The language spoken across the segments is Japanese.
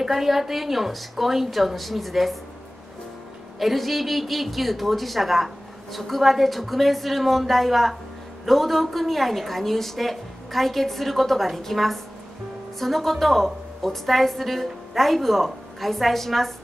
レカリアートユニオン執行委員長の清水です。LGBTQ 当事者が職場で直面する問題は労働組合に加入して解決することができます。そのことをお伝えするライブを開催します。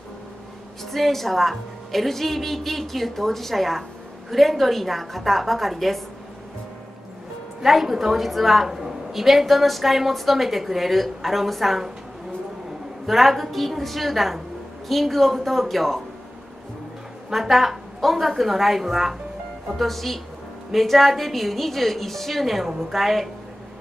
出演者は LGBTQ 当事者やフレンドリーな方ばかりです。ライブ当日はイベントの司会も務めてくれるアロムさん。ドラッグキング集団キングオブ東京。また音楽のライブは今年メジャーデビュー21周年を迎え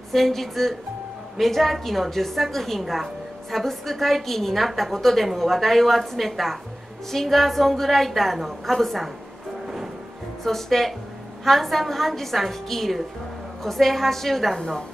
先日メジャー期の10作品がサブスク解禁になったことでも話題を集めたシンガーソングライターのカブさん。そしてハンサム・ハンジさん率いる個性派集団の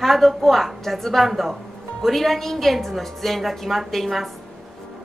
ハードコアジャズバンドゴリラ人間ズの出演が決まっています。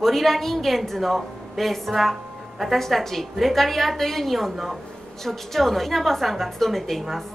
ゴリラ人間ズのベースは私たちプレカリアートユニオンの初期長の稲葉さんが務めています。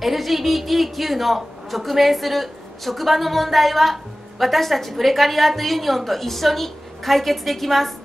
LGBTQ の直面する職場の問題は私たちプレカリアートユニオンと一緒に解決できます。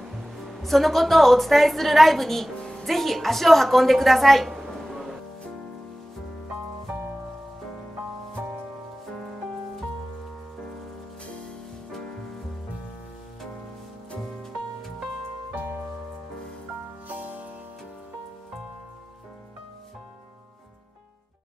そのことをお伝えするライブにぜひ足を運んでください。